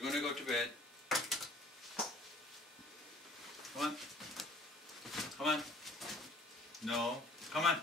We're going to go to bed. Come on. Come on. No. Come on.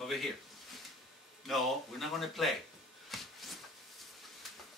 Over here. No, we're not going to play.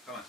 Come on.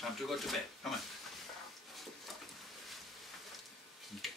Time to go to bed. Come on. Okay.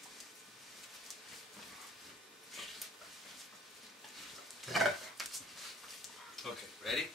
Okay, ready?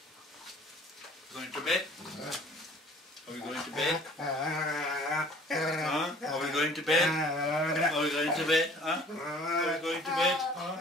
Going to bed? Are we going to bed? Huh? Are we going to bed? Are we going to bed? Huh? Are we going to bed? Huh?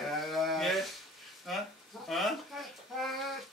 Yes? Huh? Huh?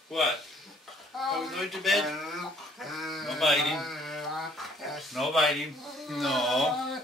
What? Are we going to bed? No biting. No biting. No.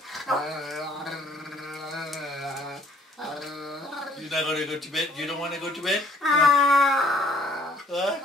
You're not going to go to bed? You don't want to go to bed? Huh?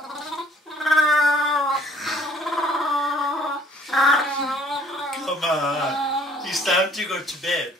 Come on. It's time to go to bed.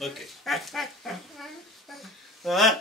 Okay. Huh?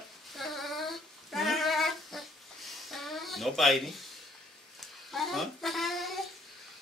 No biting. Huh?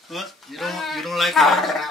Huh? You don't you don't like it?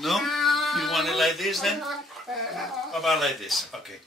No? You want it like this then? How about like this? Okay.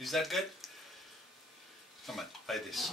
Is that good? Come on, like this.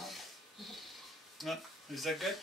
Huh? Is that good?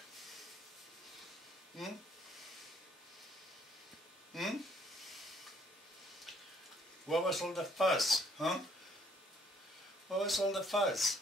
Hmm? Hmm? What was all the fuss? Huh? What was all the fuss?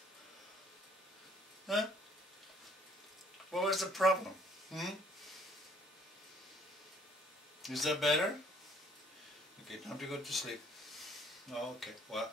Huh? What was the problem? Hmm? Is that better? Okay, time to go to sleep. Oh, okay, well,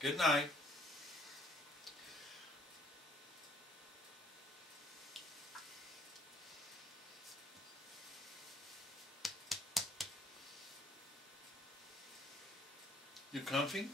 good night. You comfy?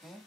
Hmm?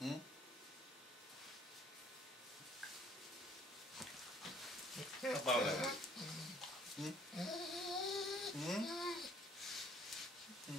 Hmm? How about that? Hmm? Hmm? Hmm.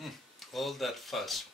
Hmm. All that fuss.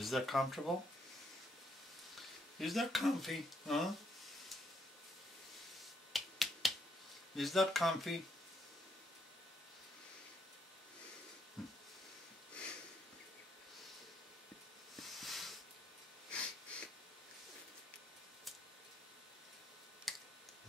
Is that comfortable? Is that comfy? Huh? Is that comfy?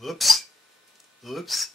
Oops. Oops.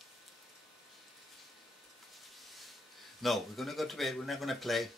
No, we're going to go to bed. We're not going to play.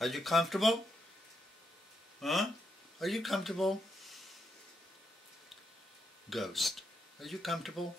Are you comfortable? Huh? Are you comfortable? Ghost, are you comfortable?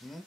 Hmm?